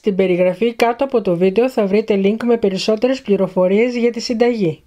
Στην περιγραφή κάτω από το βίντεο θα βρείτε link με περισσότερες πληροφορίες για τη συνταγή.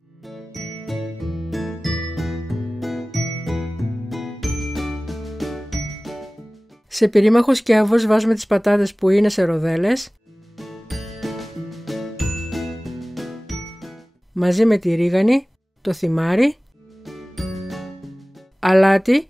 Σε περίμαχο σκιαβός βάζουμε τις πατάτες που είναι σε ροδέλες μαζί με τη ρίγανη, το θυμάρι, αλάτι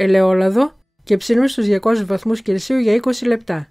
ελαιόλαδο και ψήνουμε στους 200 βαθμούς Κελσίου για 20 λεπτά.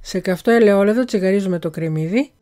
Σε καυτό ελαιόλαδο τσιγαρίζουμε το κρεμμύδι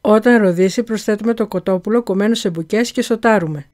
Όταν ροδίσει προσθέτουμε το κοτόπουλο κομμένο σε μπουκές και σοτάρουμε.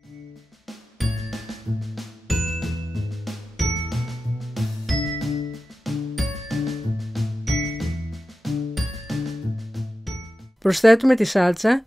Προσθέτουμε τη σάλτσα,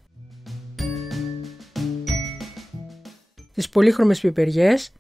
τις πολύχρωμες πιπεριές,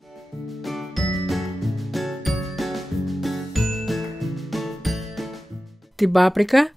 την πάπρικα,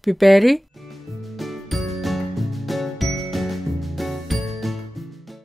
πιπέρι,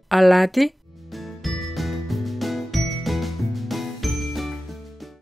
αλάτι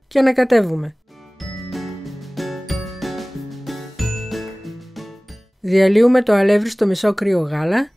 και ανακατεύουμε. Διαλύουμε το αλεύρι στο μισό κρύο γάλα.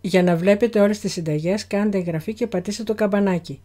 Για να βλέπετε όλες τις συνταγές κάντε εγγραφή και πατήστε το καμπανάκι.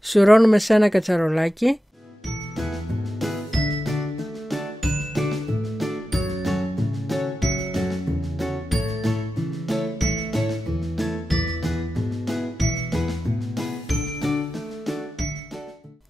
Σουρώνουμε σε ένα κατσαρολάκι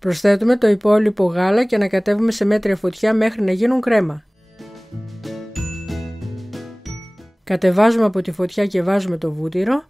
Προσθέτουμε το υπόλοιπο γάλα και ανακατεύουμε σε μέτρια φωτιά μέχρι να γίνουν κρέμα. Κατεβάζουμε από τη φωτιά και βάζουμε το βούτυρο.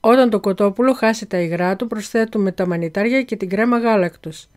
Όταν το κοτόπουλο χάσει τα υγρά του προσθέτουμε τα μανιτάρια και την κρέμα γάλακτος.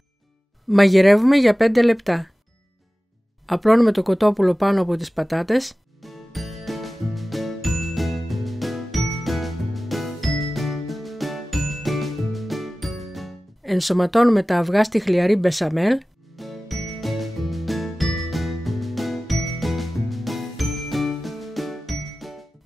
Μαγειρεύουμε για 5 λεπτά. Απλώνουμε το κοτόπουλο πάνω από τις πατάτες ενσωματώνουμε τα αυγά στη χλιαρή μπεσαμέλ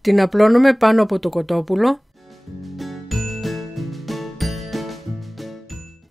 Την απλώνουμε πάνω από το κοτόπουλο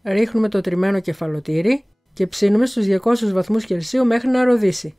Ρίχνουμε το τριμμένο κεφαλοτήρι και ψήνουμε στους 200 βαθμούς Κελσίου μέχρι να ροδίσει.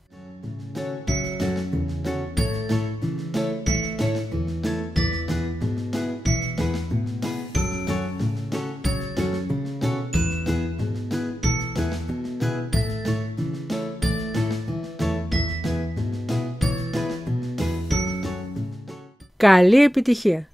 Καλή επιτυχία!